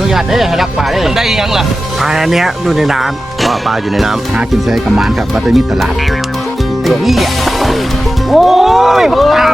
นุญาตเด้ให้รักป่าเด้มันได้ยังล่ะปลาอันเนี้ยอยู่ในน้อ๋อปลาอยู่ในน้ำหากินใส่กระมานครับวัตถุมิตลาดำนี่อะโอ้ยปลา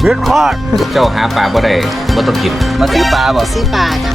เบ็ดคอดเจ้าหาปลาบ่ได้บ่ต้องกิน มาซื้อปลาบ่ซื้อปลาจ้ะ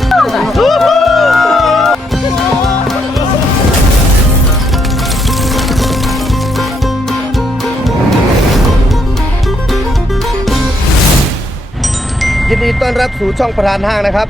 ยินดีต้อนรับสู่ช่องประธานห้างนะครับ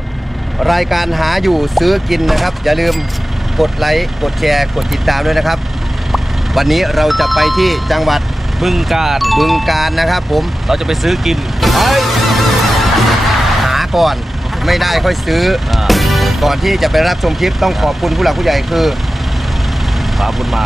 รายการหาอยู่ซื้อกินนะครับ อย่าลืมกดไลค์กดแชร์กดติดตามด้วยนะครับ วันนี้เราจะไปที่จังหวัดบึงการบึงการนะครับ ผมเราจะไปซื้อกินหาก่อนไม่ได้ค่อยซื้อ อ่าก่อนที่จะไปรับชมคลิปต้องขอบคุณผู้หลักผู้ใหญ่คือปลาบุญมา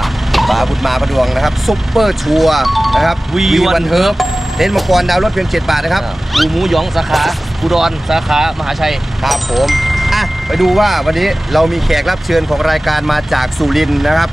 ปาบุตรมาประดวงนะครับซุปเปอร์ชัวร์นะครับวีวีวัวันนเฮิร์บเต็นท์มังกรดาวรถเพียง 7 บาทนะครับ อูหมูหยองสาขา อุดรสาขามหาชัย ครับผมอะไปดูว่าวันนี้เรามีแขกรับเชิญของรายการมาจากสุรินทร์นะครับ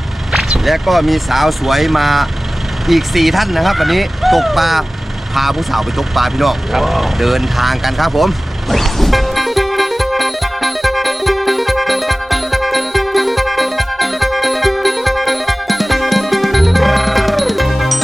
และก็มีสาวสวยมาอีก 4 ท่านนะครับ วันนี้ตกปลาพาผู้สาวไปตกปลาพี่น้องเดินทางกันครับผม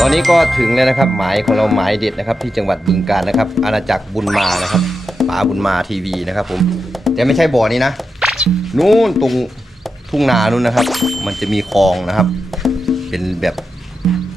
ตอนนี้ก็ถึงแล้วนะครับ หมายของเราหมายเด็ดนะครับ ที่จังหวัดบึงกาฬนะครับ อาณาจักรบุญมานะครับ ป๋าบุญมาทีวีนะครับผมแต่ไม่ใช่บ่อนี้นะนู่นตรงทุ่งนานู่นนะครับ มันจะมีคลองนะครับ เป็นแบบ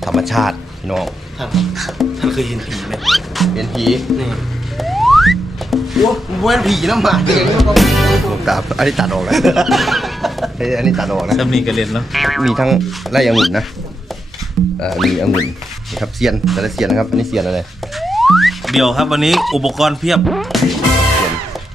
ธรรมชาติพี่น้องท่านท่านเคยเห็นผีไหมเป็นผีนี่โอ้เว้นผีน้ำหมาเองตาอันนี้ตัดออกแล้วเอ้ยอันนี้ตัดออกนะจำนี่กันเล่นเนาะมีทั้งไร่องุ่นนะเอ่อมีองุ่นนี่ครับเซียนแต่ละเซียนนะครับอันนี้เซียนอะไร เดี๋ยวครับวันนี้อุปกรณ์เพียบ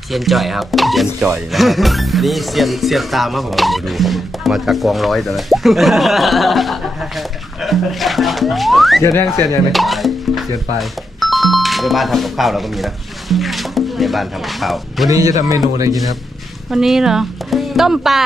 เซียนจ่อยครับ เซียนจ่อยนะครับอันนี้เซียนเซียนตามครับผมมาดูมาจากกองร้อยแต่ละเสียนยังเสียนยังไหมเสียนไปในบ้านทำกับข้าวเราก็มีนะในบ้านทำกับข้าว วันนี้จะทำเมนูอะไรกินครับ วันนี้เหรอ ต้มปลา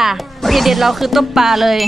ทีเด็ดเราคือต้มปลาเลย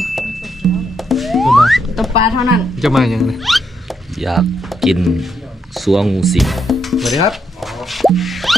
คุณมาต้มปลาเท่านั้น จะมาอย่างไรอยากกินสัวงูสิงสวัสดีครับ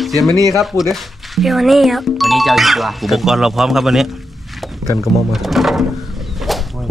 เสียนมานี่ครับพูดดิ เดี๋ยวนี้ครับ วันนี้เจ้าอีกตัวอุปกรณ์เราพร้อมครับวันนี้ กันกระหม่อมมา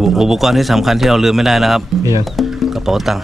อุอุปกรณ์ที่สำคัญที่เราลืมไม่ได้นะครับเอียงกระเป๋าตังค์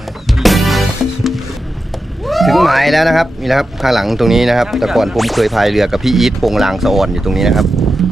ถึงหมายแล้วนะครับนี่นะครับข้างหลังตรงนี้นะครับ แต่ก่อนผมเคยพายเรือกับพี่อีทโปงลางสะออนอยู่ตรงนี้นะครับ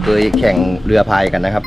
เคยแข่งเรือพายกันนะครับ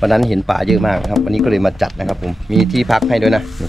วันนั้นเห็นป่าเยอะมากนะครับ วันนี้ก็เลยมาจัดนะครับ ผมมีที่พักให้ด้วยนะนี่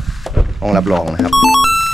ห้องรับรองนะครับ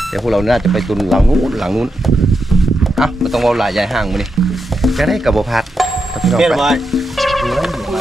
เดี๋ยวพวกเราน่าจะไปตุนหลังนู้นหลังนู้นอะมันต้องเอาหลายยายห้างมือนี่ จะได้กับบพัดครับพี่น้องเพี้ยนไปไว้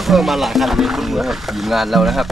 เพิ่มมาหลายคันเลยคุณเหมือนทีมงานเรานะครับ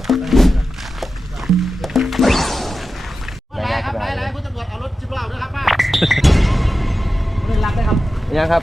ยังครับ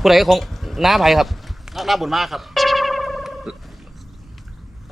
ผู้ใดของน้าไผ่ครับหน้าบุญมากครับ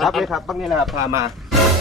ครับเลยครับบ้างนี่แหละครับพามา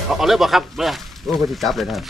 เอาเอาเลยบอกครับเลยโอ้ก็ติดจับเลยนะครับ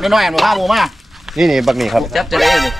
ไม่น้อยอันบ่ข้าหมูมานี่นี่บักนี่ครับจับจะได้เลยเบิด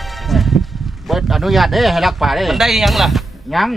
อนุญาตเด้ให้รักป่าเด้มันได้ยังล่ะยัง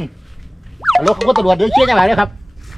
รถเขาก็ตำรวจเดี๋ยวเชี่ยจังไรเลยครับ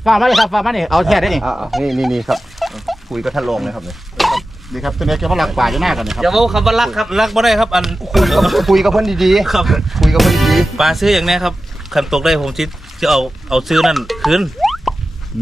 ฟ้ามาเลยครับฟ้ามานี่เอาแท้ได้นี่อ่านี่นี่นี่ครับ คุยกับท่านรองเลยครับเนี่ยดีครับตัวนี้แกมารักป่าอยู่หน้ากันนี่ครับอย่าเอาคำว่ารักครับรักบ่ได้ครับอันคุยกับ คุยกับเพื่อนดีครับๆคุยกับเพื่อนดีปลาซื้ออย่างนี้ครับขันตกได้ผมชิดจะเอาเอาซื้อนั่นคืน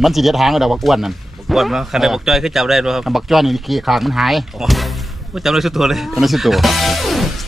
มันสิเดียทางกับดอกบักอ้วนนั่นก่อนเนาะขันได้บอกจอยขึ้นจับได้ด้วยครับคำบักจ้อยนี่ขี้ขางมันหาย ว่าจับได้สุดตัวเลยก็นั่นสิตัว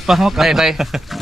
ป้าเขาได้ได้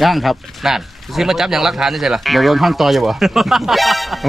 ย่างครับนั่นซื้อมาจับอย่างรักฐานนี่ใช่หรอเดี๋ยวโยนข้างต่ออยู่บ่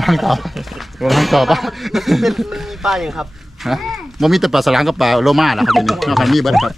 ข้างต่อโยนข้างต่อปะเป็นมีป้ายังครับฮะมันมีแต่ปลาสลังกับปลาโลมาล่ะครับเดี๋ยวนี้นอกจากนี้เบิดครับ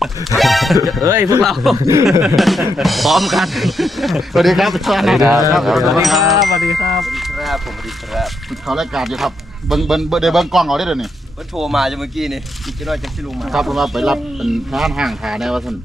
เอ้ยพวกเราพร้อมกัน สวัสดีครับสวัสดีครับสวัสดีครับสวัสดีครับๆครับผมสวัสดีครับ เขารายการอยู่ครับ เบิ้งเบิ้งเบิ้งเดี๋ยวเบิ้งกล้องเอาได้เดี๋ยวนี้ก็โทรมาจะเมื่อกี้นี่อีกจะน้อยจะสิลุงมาครับเพราะว่าไปรับเป็นร้านห้างทาได้ว่าท่าน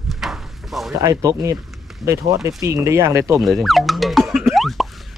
ถ้าไอ้ตกนี่ได้ทอดได้ปิ้งได้ย่างได้ต้มเลยสิ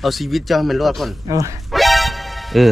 เอาชีวิตเจ้าให้มันรอดก่อน เออ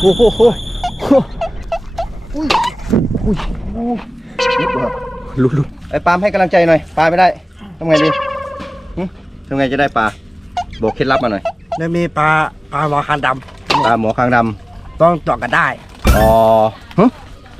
โอ้โหโหลุลุไอ้ปาล์มให้กำลังใจหน่อยปลาไม่ได้ทำไงดีหึทำไงจะได้ปลาบอกเคล็ดลับมาหน่อย แล้วมีปลาปลาหมอคันดปลาหมอคางดำต้องตกกันได้ำอ๋อหึ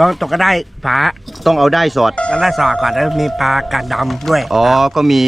ต้องตกกันได้ผาต้องเอาได้สอดแล้วได้สอดก่อนแล้วมีปลากัดดำด้วยอ๋อ ก็มี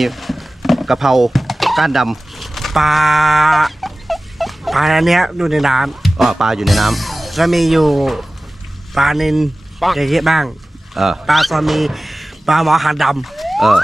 กะเพราก้านดปลาปลาอันเนี้ยอยู่ในน้ำอ๋อปลาอยู่ในน้ำำก็มีอยู่ปลานินเยอะๆบ้างเออปลาซอมีปลาหมอหางดเออ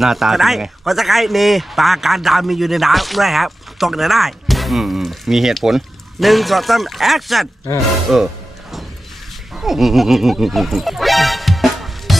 หน้าตาำก็เป็นได้ไงก็จะใกล้มีปลาการดำมีอยู่ในน้ำด้วยครับตกเนื้อได้อืมอืมมีเหตุผล หนึ่งสองสามแอคชั่นเออเออ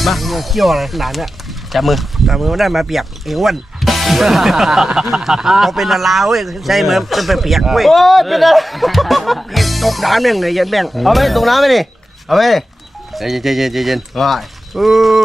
มาเงี้ยเขี้ยวอะไรขนาดเนี้ยจับมือ แต่มือไม่ได้มาเปียกเออ้วนเราเป็นดาราเว้ยใช่มือเป็นเปียกเว้ยโอ้ยเป็นอะไรตกน้ำหนึ่งเลยยันแบ่งเอาไปตรงน้ำไปดิเอาไปใจเย็นใจเย็นใจเย็นว้าย เอ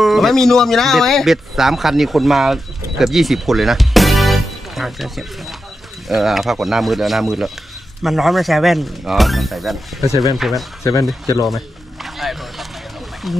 อไม่มีนวมอยู่นะเอาไหมเบ็ดสามคันนี่คนมาเกือบยี่สิบคนเลยนะทางเสียบเออเอาผ้ากดหน้ามืดแล้วหน้ามืดแล้ว มันร้อนไม่ใช่แว่นอ๋อต้องใส่แว่นไปเซเว่นเซเว่นเซเว่นดิจะรอไหม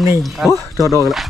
นี่โอ้จอดโดกันแล้ว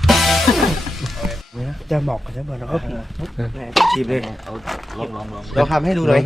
จะบอกกันจะบอกนะเออชีบเลยเราทำให้ดูหน่อย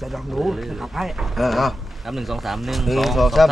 จะลองรู้จะทำให้เออเอานับหนึ่งสองสามหนึ่งหนึ่งสองสาม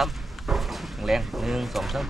แรงหนึ่งสองสาม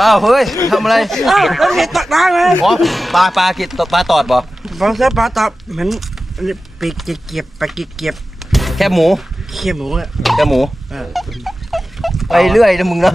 อ้าวเฮ้ยทำอะไรอ้าวแล้วเห็นตกน้ำไหมอ๋อปลาปลากิดปลาตอดบ่บางเส้นปลาตับเหมือนไปเก็บเก็บไปเก็บเก็บแค่หมูเขี้ยหมูอะแค่หมูเออไปเรื่อยนะมึงนะ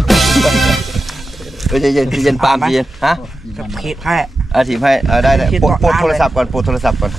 เออใจเย็นใจเย็นปาล์มใจเย็นฮะกับเขตให้อาถีบให้อ่าได้ได้คิดปลดต่อปลดน้ำโทรศัพท์ก่อนปลดโทรศัพท์ก่อน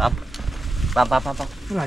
ปั๊มปั๊มปั๊มปั๊มเท่าไหร่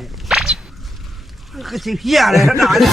คือสิเฮียอะไรขนาดนี้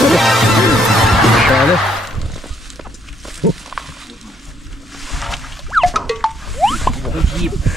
ต่อเลย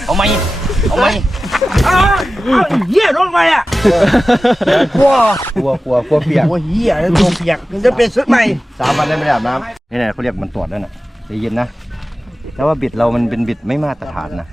เอาไหมเอาไหมอ้าวอ้าวเฮียลงไปอะกลัวกลัวกลัวกลัวเปียกกลัวเฮียแล้วตัวเปียกมันจะเป็นชุดใหม่สามวันได้ไม่ได้อาบน้ำนี่แหละเขาเรียกมันตรวจแล้วน่ะใจเย็นนะแต่ว่าบิดเรามันเป็นบิดไม่มาตรฐานนะ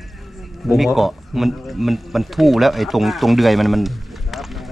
มันไม่เกาะมันมันมันทู่แล้วไอ้ตรงตรงเดือยมันมัน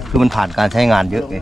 คือมันผ่านการใช้งานเยอะไง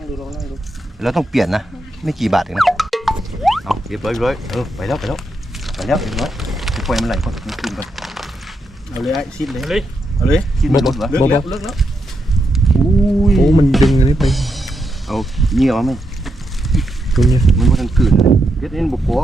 เราต้องเปลี่ยนนะไม่กี่บาทเองนะเอาเรียบร้อยเลยเออไปแล้วไปแล้วไปแล้วเรียบร้อยปล่อยมันไหลก่อนมันคืนก่อน เอาเลยไอ้ชิ้นเลยเอาเลยสิ้นบ่หมบ่ดวะบ่บ่เลิกแล้วอุ้ยโอ้ มันดึงอันนี้ไปเอาเงี้ยเอาไหมตรงนี้มันบ่ทันคืนเลยเย็ดเอ็นบุกหัว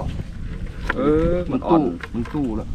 เออ มันตู้มันตู้แล้ว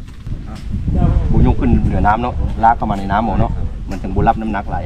บุยกขึ้นเหนือน้ำเนาะ ลากเข้ามาในน้ำหมดเนาะ มันถึงบุรับน้ำหนักไหล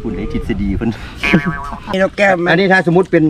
คุณได้จิตสดีเพิ่นไอ้เราแก้มอันนี้ถ้าสมมติเป็น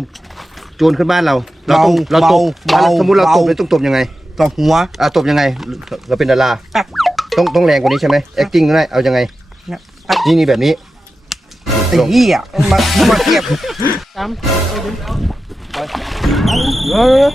โจรขึ้นบ้านเรา เราต้องเราตบเบาสมมติเราเบาตบเลยต้องตบยังไงตบหัวอะตบยังไง เราเป็นดาราอะ ต้องต้องแรงกว่านี้ใช่ไหม acting ได้เอายังไงเนี่ยอะนี่นี่แบบนี้ ไอ้เหี้ยมามาเทียบ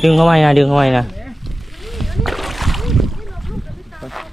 ดึงเข้าไปนะดึงเข้าไปนะ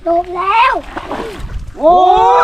จบแล้ว โอ้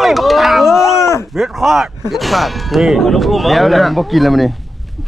ยเบ็ดคอดยึดขาดนี่ลูกลูกแล้วเดี๋ยวผมบอกกินแล้วมันนี่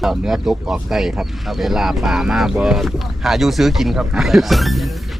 เอาเนื้อตกออกได้ครับเวลาป่ามาบ่หาอยู่ซื้อกินครับ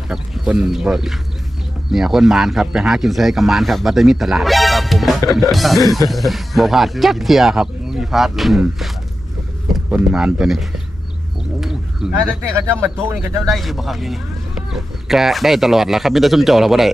ครับคนบ่ เนี่ยคนหมานครับไปหากินใส่กับหมานครับวัดได้มีตลาดครับผมบ่พลาดจักเที่ยครับมีพาร์ทอืมคนหมานตัวนี้ไอ้เด็กๆเขาเจ้ามาโต๊ะนี่เขาเจ้าได้อยู่บ่ครับอยู่นี่ก็ได้ตลอดแหละครับมีแต่ซุ่มเจ้าเราบ่ได้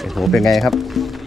โอ้โหเป็นไงครับ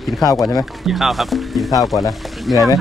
กินข้าวก่อนใช่ไหมกินข้าวครับ กินข้าวก่อนนะเหนื่อยไหม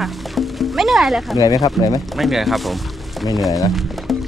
ไม่เหนื่อยเลยค่ะเหนื่อยไหมครับเหนื่อยไหมไม่เหนื่อยครับผม ไม่เหนื่อยนะเออนะครับ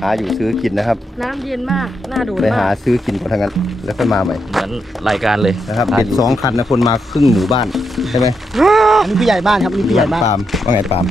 หาอยู่ซื้อกินนะครับ น้ำเย็นมาก น่าดูดไปหามากซื้อกินก่อนทั้งนั้นแล้วค่อยมาใหม่เหมือนรายการเลยนะครับเด็ดสองคันนะคนมาครึ่งหมู่บ้านใช่ไหมอันนี้พี่ใหญ่บ้านครับอันนี้พี่ใหญ่บ้านปาล์มว่าไงปาล์ม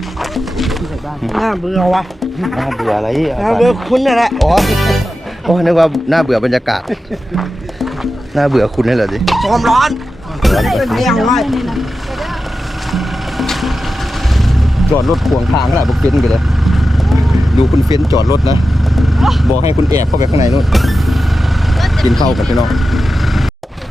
น่าเบื่อวะน่าเบื่ออะไรน่าเบื่อคุณนั่นแหละอ๋อโอ้นึกว่าน่าเบื่อบรรยากาศน่าเบื่อคุณนี่เหรอดิความร้อนเป็นเมียงไว้จอดรถขวางทางขนาดบุกเฟ้นกันเลย ดูคุณเฟ้นจอดรถนะ บอกให้คุณแอบเข้าไปข้างในนู่นกินข้าวกันพี่น้อง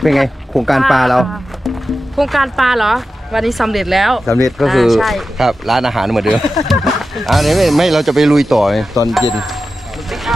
เป็นไง โครงการปลาเรา โครงการปลาเหรอ วันนี้สำเร็จแล้ว สำเร็จก็คือใช่ ครับร้านอาหารเหมือนเดิมอันนี้ไม่ไม่เราจะไปลุยต่อตอนเย็น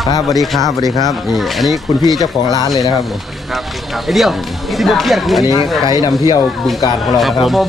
ครับสวัสดีครับสวัสดีครับนี่อันนี้คุณพี่เจ้าของร้านเลยนะครับผมครับครับไอเดียวที่บุกเกียรอันนี้ไกด์นำเที่ยวบึงการของเรานะครับผม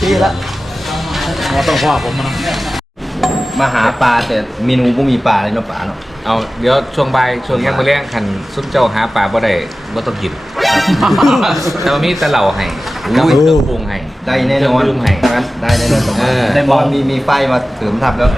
ที่ละต้องพ่อผ มนะมาหาปลาแต่เมนูไม่มีปลาเลยเนาะปลาเนาะ เอาเดี๋ยวช่วงบ่ายช่วงยังมาเลี้ยงขันซุปเจ้าหาปลาบ่ได้บ่ต้องกิน แต่ว่ามีแต่เหล่าให้กับเครื่องปรุงให้ได้แน่นอนเครื่องดื่มให้ งั้นได้แน่นอนเออได้บอกมีมีไฟมาเสริมทับแล้ว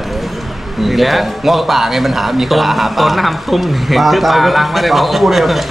นี่แหละ งอกป่าไงมันหามีต้นขาหาปต้ลานน้ำตุ้มนี่คือปลาล้างไม่ได้บอก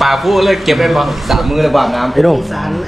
ปลาผู้เลยเก็บได้บ่สามมือเลยบาบน้ำไอ้น้อง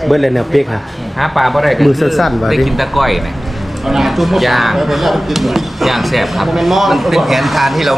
เบิ้ลเลยเนี่ยเปียกฮะ หาปลาบ่ได้ก็มือสั้นๆว่ะ ได้กินแตะก้อยนะ ย่าง ย่างแซ่บครับ มันเป็นแผนการที่เรา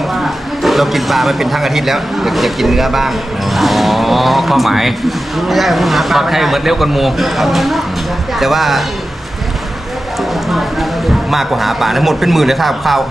เรากินปลามันเป็นทั้งอาทิตย์แล้วอยากอยากกินเนื้อบ้างอ๋อข้อหมายไม่ใช่ผมหาปทลาอดไข่หมดเร็วกันหมูแต่ว่ามากกว่าหาปลานะหมดเป็นหมื่นเลยครับข้าว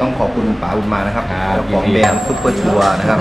ต้องขอบคุณป๋าบุญมานะครับเจ้าของแบรนด์ซุปเปอร์ชัวร์นะครับ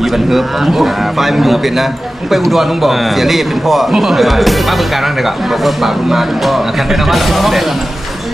ยีบันเฮิร์บไฟมึงอยู่เป็นนะมึงไปอุดรมึงบอกเสียเรีเป็นพ่อมาบึงการบ้างดีกว่าบอกว่าป๋าบุญมาเป็นพ่อท่านเป็นนวัตกรรมเด็ด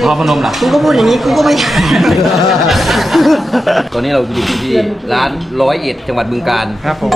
พอพนมล่ะ กูก็พูดอย่างนี้กูก็ไม่ตอนนี้เราอยู่ที่ร้านร้อยเอ็ดจังหวัดบึงการ ครับผม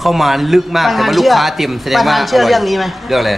เข้ามาลึกมากแต่ว่าลูกค้าเต็มแสดงว่าประธานเชื่อเรื่องนี้ไหมเรื่องอะไร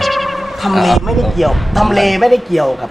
ทำเลไม่ได้เกี่ยวทำเลไม่ได้เกี่ยวกับ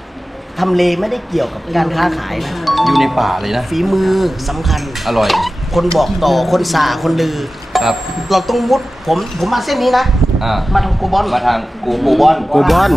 ทำเลไม่ได้เกี่ยวกับการค้าขายนะอยู่ในป่าเลยนะ ฝีมือสำคัญ อร่อย คนบอกต่อคนสาคนลือ ครับ เราต้องมุดผมผมมาเส้นนี้นะ อ่า มาทางโกบอลมาทางกูกูบอนกูบอน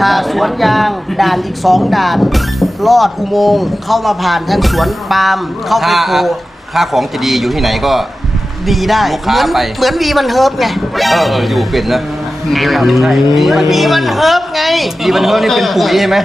ผ่าสวนยาง ด่านอีกสองด่าน ลอดอุโมงค์เข้ามาผ่านทางสวนปาล์มเข้าไปค่าโคค่าของจะดีอยู่ที่ไหนก็ ดีได้ ลูกเหค้ามือนไป เหมือนวีบันเฮิร์บไงเออเอออยู่เป็นนะ มันวีบันเฮิร์บไง ดีบันเทิงนี่เป็นปุ๋ยใช่ไหม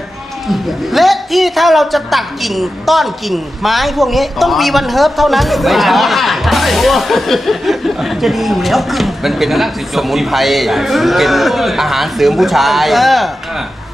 และที่ถ้าเราจะตัดกิ่งต้อนกิ่งไม้พวกนี้ต้องวีวันเฮิร์บเท่านั้นไม่ใช่จะดีอยู่แล้วกึ่งมันเป็นสมุนไพรมันเป็นอาหารเสริมผู้ชายเออ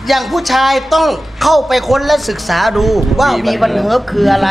อย่างผู้ชายต้องเข้าไปค้นและศึกษาดูว่าวีวีวัวันนเฮิเฮิร์ร์บบคืออะไร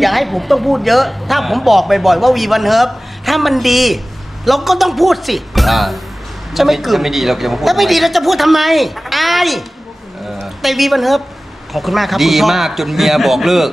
อย่าให้ผมต้องพูดเยอะ ถ้าผมบอกบ่อยๆว่าวีวันเฮิร์บถ้ามันดี เราก็ต้องพูดสิอ่าจะไม่กึ่งถ้าไม่ดีเราจะมาพูดถ้าไม่ดีทำเราจะพูดทำไมอาย เออแต่วีวันเฮิร์บขอบคุณมากครับดีคุณพ่อมากจนเมียบอกเลิก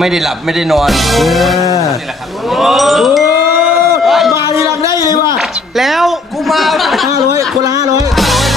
ไม่ได้หลับไม่ได้นอนมาดีรับได้เลยว่ะแล้วกูมาห้าร้อยคนละห้าร้อย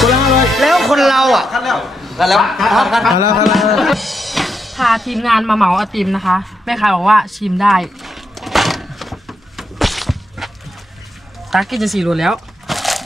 คนละห้าร้อยแล้วคนเราอะ แล้วแล้วมาแล้วมาแล้วพาทีมงานมาเหมาไอติมนะคะ แม่ค้าบอกว่าชิมได้ตากินจะสี่รวแล้ว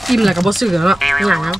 อิ่มแล้วกับบสื่อแล้วอะอย่างนั้น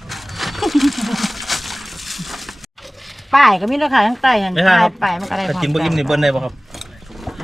ป้ายก็มีราคาทั้งใต้ทั้งไม่ใช่ใต้ครับ ป้ายมันก็ได้ถ้ากินบ่อิ่มนี่เบิ้ลได้ป่ะครับ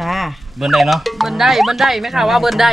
ค่ะเบิ้ลได้เนาะเบิ้นได้เบิ้นได้แม่ค้าว่าเบิ้นได้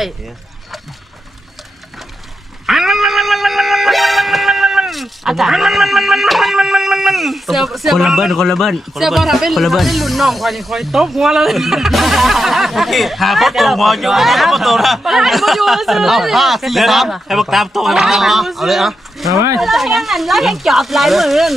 อาจารย์เสื้อเสื้อคนละเบิ้ลคนละเบิ้ลเสื้อบอลทำเป็นคนละเบิ้ล ทำเป็นหลุนน่องคอยนี่คอยตบหัวเลยหาข้าวต้มพออยู่ไม่ต้องมาโตนะไปให้มาอยู่ซื้อเลยห้าสี่เดี๋ยวสามให้บอกตามโต๊ะให้บอกตามเอาเลยอะ เอาไว้แล้วยังอันแล้วยังจอบลายมือ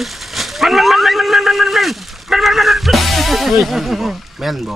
แม่นบ่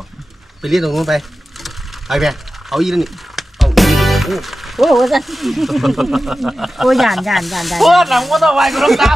ไปเรียนตรงนู้นไปไอ้แม่เอาอีกแล้วนี่โอ้โหสันโอ้ยานยานยานหยานโคตรหนังก็ต้องไว้กูต้องตาม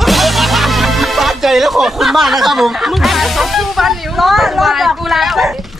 ตามใจแล้วขอบคุณมากนะครับผมมึงหาซบสู้บ้านนิ้วรอรอกูแล้ว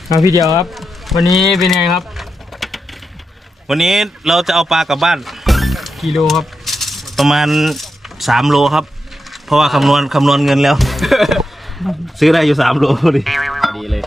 มาพี่เดียวครับ วันนี้เป็นไงครับ วันนี้เราจะเอาปลากลับบ้านกิโลครับ ประมาณสามโลครับ ราะว่าคำนวณคำนวณเงินแล้ว ซื้อได้อยู่สามโลพอดีดีเลย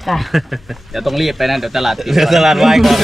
เดี๋ยวต้องรีบไปนะเดี๋ยวตลาดปิดตลาดวายก่อน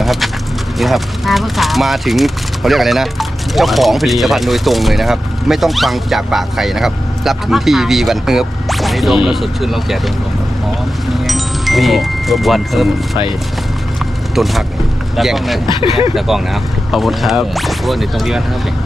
นะครับนี่นะครับตาภาษามาถึงเขาเรียกอะไรนะ เจ้าของผลิตภัณฑ์โดยตรงเลยนะครับ ไม่ต้องฟังจากปากใครนะครับ รับถึงที่วีวันเฮิร์บอันนี้ดมแล้วสดชื่นลองแกะดมลองอ๋อวีวันเพิ่มไฟต้นหัก ตาแย่งกล้องนะตากล้องนะครับขอบคุณครับพวกนี้ตรงนี้นะครับเนี่ย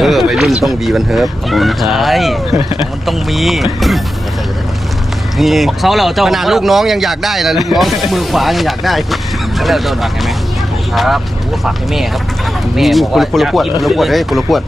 เออไปรุ่นต้องวีวันเฮิร์บขอบคุณครับใช่มันต้องมีนี่เขาเราเจ้าขนาดลูกน้องยังอยากได้นะลูกน้องมือขวายังอยากได้เขาเรียกต้นหักเห็นไหมครับโอ้ฝากให้แม่ครับแม่บอกคนว่าละคนละขวดคนละขวดเฮ้ยคนละขวด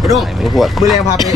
คนละขวดมือแรงพาไป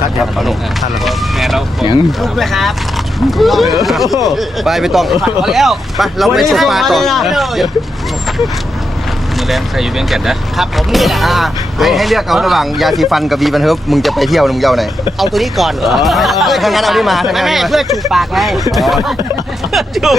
ครับครับเอาลงแม่เราบอกลูกไหมครับ ไปไม่ต้องพอแล้วไปเราไปสุกปลาต่อนี่แหละใส่อยู่เบียงแก่นนะครับผมนี่แหละอ่าให้ให้เลือกเอาระหว่างยาสีฟันกับวีวันเฮิร์บมึงจะไปเที่ยวมึงจะเอาไหนเอาตัวนี้ก่อนเอ้ยทางนั้นเอานี่มาทางนั้นไม่เอานี่มาเพื่อจูบปากไงจูบ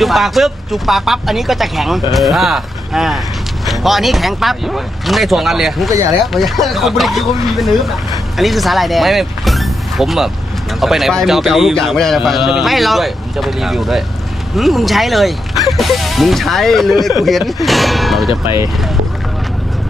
จูบปากปุ๊บจูบปากปั๊บอันนี้ก็จะแข็งอ่าอ่าพออันนี้แข็งปั๊บมึงได้สองอันเลยมึงก็อย่าแล้วอย่าคนบริกิคนมีเป็นเนื้ออันนี้คือสาหร่ายแดงไม่ไม่ผมแบบ เอาไปไหนไปผมจะมึงเอาไปจะเอารีลูวิกวอย่างไม่ได้นะไปไม่เรา ด้วยผมจะไปรีวิวด้วย หืมมึงใช้เลย มึงใช้เลยกูเห็น เราจะไป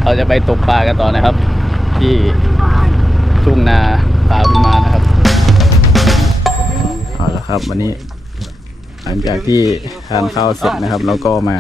เราจะไปตกปลากันต่อนะครับ ที่ทุ่งนาปลาขึ้นมานะครับครับ วันนี้ หลังจากที่ทานข้าวเสร็จนะครับ เราก็มา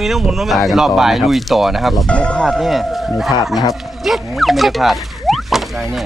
มีน้ำหมุนว่าตากันรอบต่อบ่ายนะครับลุยต่อนะครับไม่พลาดแน่มีพลาดนะครับไงก็ไม่ได้พลาดได้แน่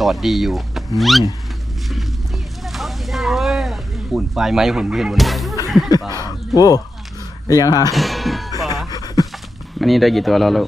ตอดดีอยู่ อืมหุ่นไฟไหมหุ่นเวียนบนปลาโอ้ยยังฮะวันนี้ได้กี่ตัวแล้วลูก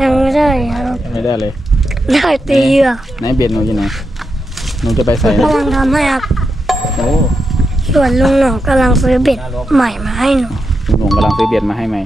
ยังไม่ได้ครับไม่ได้เลย ได้ตีเหยื่อไหนเบียดหนูอยู่ไหนหนูจะไปใส่นะกำลังทำให้ครับโอ้ส่วนลุงหน่องกำลังซื้อเบ็ดใหม่มาให้หนูหนูกำลังซื้อเบียดมาให้ไหม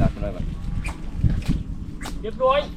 ดักได้ปะ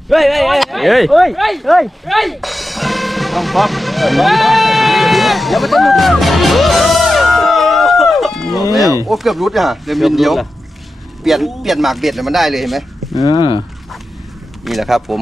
เฮ้ยเฮ้ยเฮ้ยเฮ้ยเฮ้ยต้องป๊อปเดี๋ยวมันจะหลุดแล้วนี่โอ้เกือบรุดอะเดี๋ยวมินเดียวเปลี่ยนเปลี่ยนหมากเบ็ดเลยมันได้เลยเห็นไหมเออนี่แหละครับผม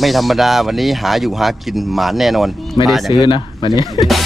ไม่ธรรมดาวันนี้หาอยู่หากินหมานแน่นอน ไม่ได้ซื้อนะวันนี้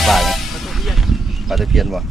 ปลาเนี่ยปลาตะเพียนวะ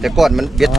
แต่ก่อนมันเบ็ด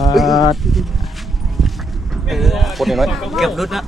เอ้ยคนน้อยเก็บรุดนะ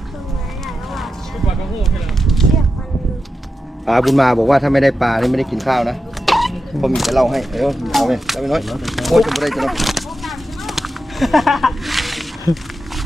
ปลาบุญมาบอกว่าถ้าไม่ได้ปลานี่ไม่ได้กินข้าวนะเพราะมีแต่เหล่าให้เออเอาไปเอาไปน้อยโคตรจะไม่ได้จะน้อย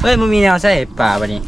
เฮ้ยมันมีแนวใส่ป่าปะนี่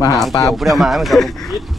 มาหาปลาเกี่ยวไม่ได้เอามาให้มันครับ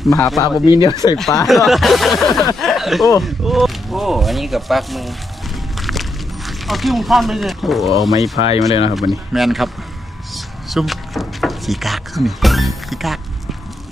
มาหาปลาผมมีเดียวใส่ปลาโอ้โอ้อันนี้กับปักมือเอาที่มึงข้ามไปเลยโหเอาไม้พายมาเลยนะครับวันนี้แมนครับ ซุ่ม สีกากซุ่มนี่สีกาก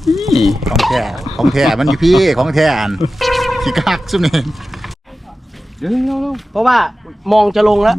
นี่ของแท้ของแท้มันอยู่พี่ของแท้อันสีกากซุ่มนี่เพราะว่ามองจะลงแล้ว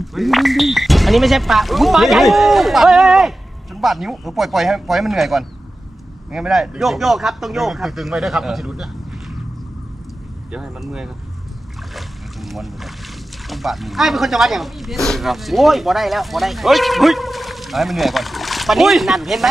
อันนี้ไม่ใช่ปลาอุ๊ยปลาใหญ่เฮ้ยเฮ้ยเฮ้ยจนบาดนิ้วเออปล่อยปล่อยให้ปล่อยให้มันเหนื่อยก่อนไม่งั้นไม่ได้โยกโยกครับต้องโยกครับตึงๆไว้ด้วยครับมันสิรุดนะเดี๋ยวให้มันเมื่อยครับม้วนไปก่อนจนบาดนิ้วไอ้เป็นคนจังหวัดอย่างโอ้ยบ่ได้แล้วบ่ได้เฮ้ยเฮ้ยเอาให้มันเหนื่อยก่อน ปานนี้นั่นเห็นไหม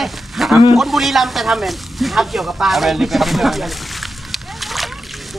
คนบุรีรัมย์จะทำเป็นทำเกี่ยวกับปลา เอาไปรีบไปรีบไป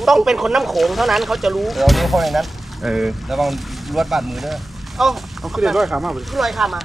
ต้องเป็นคนน้ำโขงเท่านั้นเขาจะรู้เดี๋ยวเอานิ้วเข้าในนั้นเออระวังลวดบาดมือเด้อเอ้าเอาขึ้นเลยด้วยขามาขึ้นเลยขามา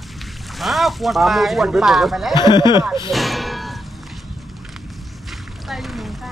อ้าวขวดปลาขวดปลาไปแล้ว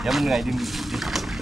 เดี๋ยวมันเหนื่อยดึง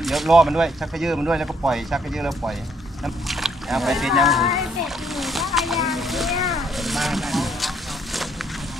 เดี๋ยวล่อมันด้วย ชักกระเยอะมันด้วยแล้วก็ปล่อยชักกระเยอะแล้วปล่อยน้ำเอาไปเป็นยังไง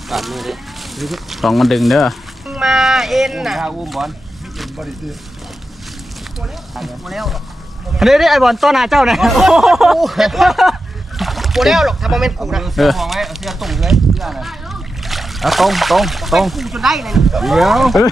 บาดมือดิลองมันดึงเด้อมาเอ็นน่ะข้าวอุ้มบอลอันนี้ได้ไอบอลต้นหน้าเจ้าเนี่ยกูแล้วหรอกทำโมเมนต์กูนะเออมองไว้เอาเสื้อตุ่มเลยเสื้อน่ะเอาตรงตรงตรงกูจนได้เลยเฮ้ย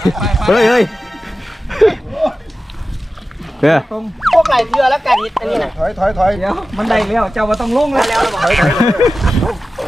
เฮ้ยเฮ้ยเฮ้ยพวกไหลเรือแล้วกันนิดอันนี้นะถอยถอยถอยเดี๋ยวมันได้แล้วเจ้าว่าต้องลงแล้วแล้วเราบอกเอาเอาเลย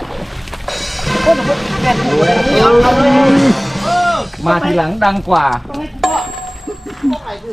มาทีหลังดังกว่า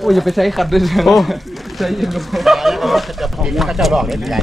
โอ้ยอย่าไปใช้ขัดด้วยโอ้ใช้ยิงกระเจ้าดอกนี่ใหญ่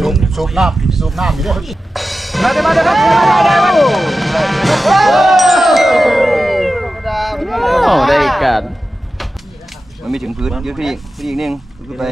ซุปซุปน้ำซุปน้ำอยู่ด้วยมาได้มาได้ครับโอ้ได้กันมันไม่ถึงพื้นยืดขึ้นอีกขึ้นอีกนิดนึงขึ้นไป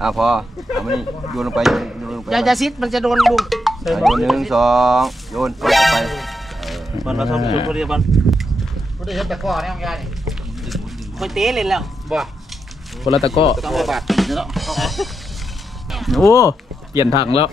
อ่าพอเอามันนี่โยนลงไปโยนลงไปอย่าจะซิดมันจะโดนลุง อะโยนหนึ่งสองโยนลงไปบอลมาทำชุดพอดีบอลกูได้เห็นแต่ก้อเนี่ยของยายนี่คอยเตะเล่นแล้วคนละตะกร้อต้องบาทนี่เนาะโอ้เปลี่ยนถังแล้ว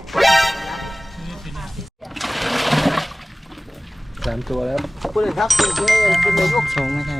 สามตัวแล้วคุณเลยครับคุณเลยคุณเลยยกสองไม่ใช่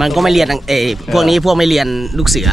มันก็ไม่เรียนเอพวกนี้พวกไม่เรียนลูกเสือ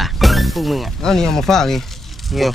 พวกมึงอะเอานี่เอามาฝากนี่เนี่ย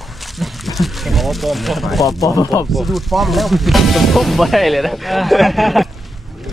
ปอบปอบปอบสูดฟอมแล้วผมไม่ได้เลยนะ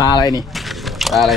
ปลาอะไรนี่ปลาอะไร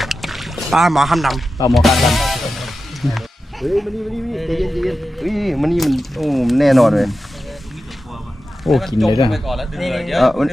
ปลาหมอคำดำปลาหมอคันกันเฮ้ยมันนี่มันนี่มันนี่ใจเย็นใจเย็นเฮ้ยมันนี่มันโอ้มันแน่นอนเลยโอ้กินเลยด้วยเออมัน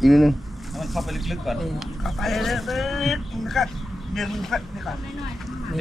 อีกนิดนึงมันเข้าไปลึกๆก่อน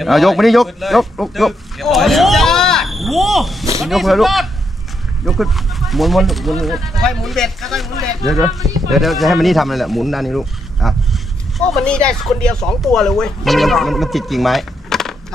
เอายกมานี่ยกยกยกยกเรียบร้อยแล้วยกเลยลูก ยกขึ้นหมุนหมุนหมุนหมุนำค่อยหมุนเบ็ดค่อยหมุนเบ็ดเดี๋ยวเดี๋ยวเดี๋ยวเดี๋ยวจะให้มันนี่ทำอะไรแหละหมุนด้านนี้ลูกอะโอ้มันนี่ได้คนเดียวสองตัวเลยเว้ยมันมันมันมันติดกิ่งไม้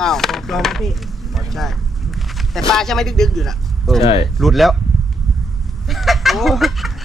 อ้าวลองไหมพี่ใช่ แต่ปลาใช่ไหมดึกๆอยู่น่ะเออใช่ หลุดแล้ว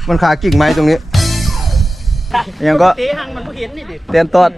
มันขากิ่งไม้ตรงนี้ ยังก็เตะหังมันเพิ่งเห็นนี่ดิเตียนตอด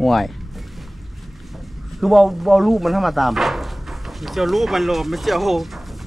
ห่วย คือบ่บ่รูปมันเข้ามาตาม เจ้ารูปมันโลมมันเจ้า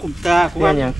ขุมตากูเรียว่านยัง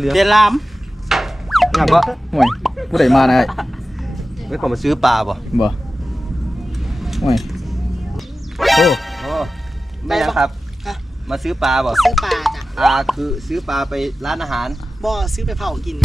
เรือเดลามยังก็ห่วยผู้ใดมานะไอ้ไม่ขอมาซื้อปลาป่ะบ่ห่วยไม่นะครับ มาซื้อปลาป่ะซื้อปลาจ้ะอ่าคือซื้อปลาไปร้านอาหาร บ่ซื้อไปเผากิน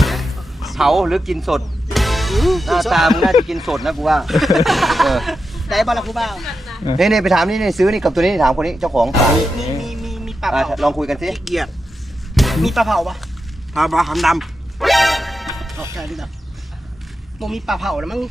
เผาหรือกินสดหน้าตามึงน่าจะกินสดนะกูว่าเออได้บ่ละครูบ้าวนี่นี่ไปถามนี่นี่ซื้อนี่กับตัวนี้นี่ถามคนนี้เจ้าของปลามีมีมีมีปลาอะเผาลองคุยกันสิเกียรติ มีปลาเผาปะพาบาหำดออกใจดีจ้ะบ่มีปลาเผาแล้วมั้ง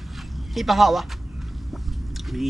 มีปลาเผาปะำมี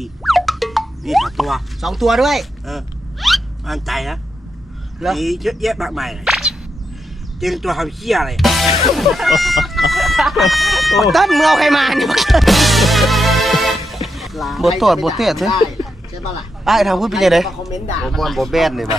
มีถักตัวสองตัวด้วยอันใจนะเหรอมีเยอะแยะมากมายเลยเจนตัวทำเชี่ยอะไรต้นมึงเอาใครมาเนี่ยบทโทษบทเทศใช่ ใช่ปะล่ะไอ้ทำพูดเป็นยังไงมาคอมเมนต์ด่าบอลบอแบนเลยป่ะ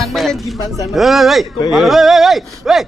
มันไม่เล่นทีมมันใส่มันเฮ้ยเฮ้ยเฮ้ยเฮ้ยเฮ้ยเฮ้ย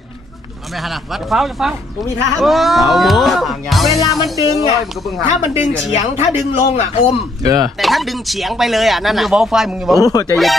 เอาไม่หันอะวัดเฝ้าจะเฝ้ากูมีท่าเอาหมูห่างยาวเวลามันดึงอะมันก็เบิ่งห่างถ้ามันดึงเฉียงถ้าดึงลงอะอมเออแต่ถ้าดึงเฉียงไปเลยอะนั่นมึงออะย่าบอกไฟมึงอย่าบอกใจเย็น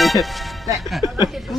เนี่ย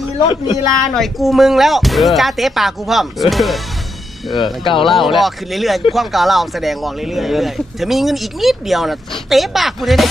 มีรถมีลาหน่อยกูมึงแล้วมีจ้าเตะปากกูพร้อมเออก้าวเล่าแล้วบอกขึ้นเรื่อยๆความก้าวเล่าแสดงออกเรื่อยๆเรื่อยๆจะมีเงินอีกนิดเดียวนะเตะปากกูเลยนะ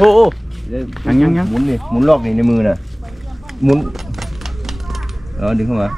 โอ้โหยังยังยัง หมุนนี่หมุนรอบนี่ในมือน่ะหมุนเออดึงเข้ามา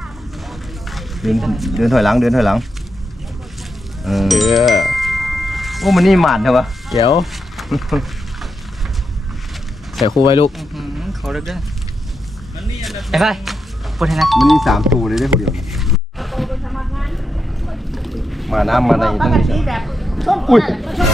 เดินเดินถอยหลังเดินถอยหลังเออเออโอ้มันนี่หมานใช่ปะเดี๋ยว ใส่คู่ไว้ลูกเขาเลิกด้วยไอ้ไฟปวดให้นะมันนี่สามตัวเลยได้คนเดียวมาน้ำมาในตั้งนี้อุ้ย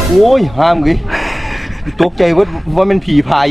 โอ้ยห้ามกี่ ตกใจว่าว่ามันผีพาย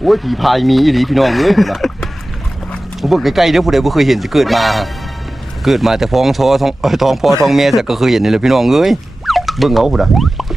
โอ้ยผีพายมีอีหลีพี่น้องเอ้ยนะผมเบิ่งใกล้ๆเด้อผู้ใดบ่เคยเห็นจะเกิดมา เกิดมาแต่พ้องท้อท้องเอ้ยท้องพ่อท้องแม่แต่ก็เคยเห็นนี่แหละพี่น้องเอ้ยเบิ่งเอาพุ่นน่ะ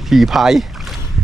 ผีพาย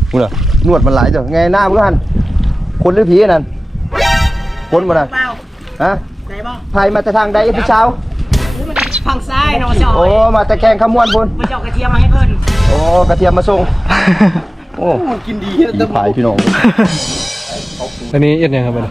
พุ่นน่ะนวดมันหลายจ้ะไงหน้ามึงหันคนหรือผีนั่นคนบ่น่ะเปล่าฮะไหนบ้างพายมาแต่ทางใดพี่เช้าฝั่งซ้ายน้องจอโอ้มาแต่แกงขมวนพุ่นมาเจาะกระเทียมมาให้เพิ่นโอ้กระเทียมมาส่ง โอ้กินดีผีพายพี่น้อง อันนี้เอ็ดยังครับมัน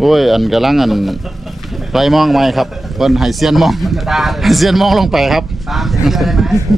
โอ้ย อันกำลังอันไฟมองไหมครับเพิ่นให้เซียนมองให้เซียนมองลงไปครับ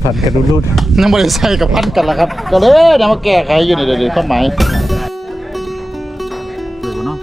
ผัดกันรุ่นยังไม่ได้ใส่กับพันกันละครับ ก็เลยเดี๋ยวมาแก้ไขอยู่นี่เดี๋ยวๆข้อหมายเนาะ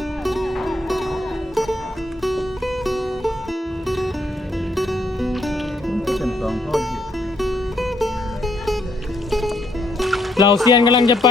เราเซียนกำลังจะไป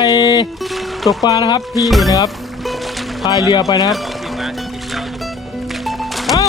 ตกปลานะครับ พี่อื่นนะครับพายเรือไปนะครับเอ้า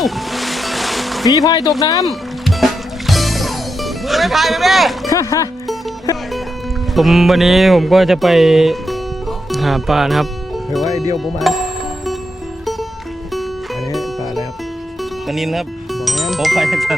ฝีพายตกน้ำไม่พายแม่ผมวันนี้ผมก็จะไปหาปลานะครับๆเห็นว่าไอเดียวประมาณอันนี้ปลาอะไรครับปลานินครับบอกงั้นผมไปกันป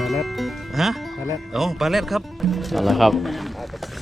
ลาแรดฮะปลาแรดโอ้ปลาเล็ดครับเอาละครับ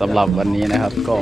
สำหรับวันนี้นะครับ ก็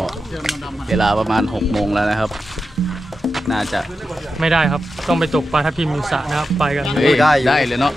เวลาประมาณ6โมงแล้วนะครับ น่าจะไม่ได้ครับ ต้องไปตกปลาทับทิมอยู่สระนะครับ ไปกัน เฮ้ยได้อยู่ ได้เลยเนาะ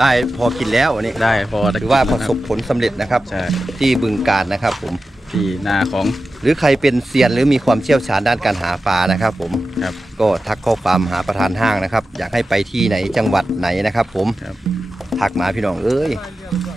ได้พอกินแล้วอันนี้ได้พอถือว่าประสบผลสำเร็จนะครับ ใช่ที่บึงการนะครับผม ที่นาของหรือใครเป็นเซียนหรือมีความเชี่ยวชาญด้านการหาปลานะครับ ผมครับ ก็ทักข้อความหาประธานห้างนะครับ อยากให้ไปที่ไหนจังหวัดไหนนะครับ ผมครับ ทักมาพี่น้องเอ้ย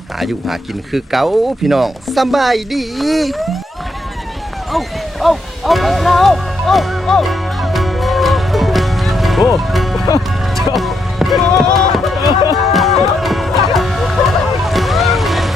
หาอยู่หากินคือเก๋าพี่น้องสำบายดีเอาเอาเอาเอาเอาเอาโอ้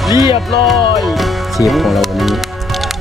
เรียบร้อยเชฟของเราวันนี้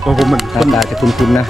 ผมผมมันคนดาจะคุ้นๆนะ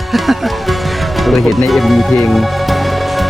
เคยเห็นในเอ็มวีเพลง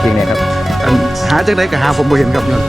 เพลงไหนครับ หาจากไหนก็หาผมบ่เห็นครับนั่น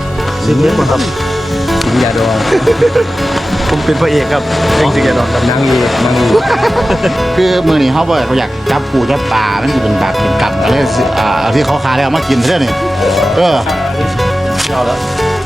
สิงเล็กครับสิ งยาดองผมเป็นพระเอกครับเพลงสิงห์ดอนครับนางเอกนางเอกคือมือนี่เขาบอกเขาอยากจับปูจับปลามันจะเป็นแบบเป็นกำอะไรสิอ่าเอาที่เขาขายแล้วเอามากินเท่านี้เออ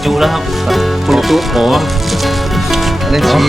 จูแล้วครับคุณตุ๊โอ้เล่นชี้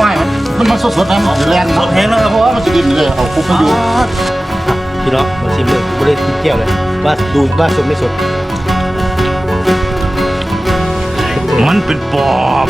ไม่มันมันสดๆนะมันแรงสดแห้งแล้วครับเพราะว่ามันจะดินเลยเอาคุกมันอยู่ พี่น้องมาชิมเลยไม่ได้คิดเกี่ยวเลย ว่าดูว่าสดไม่สด มันเป็นปอบ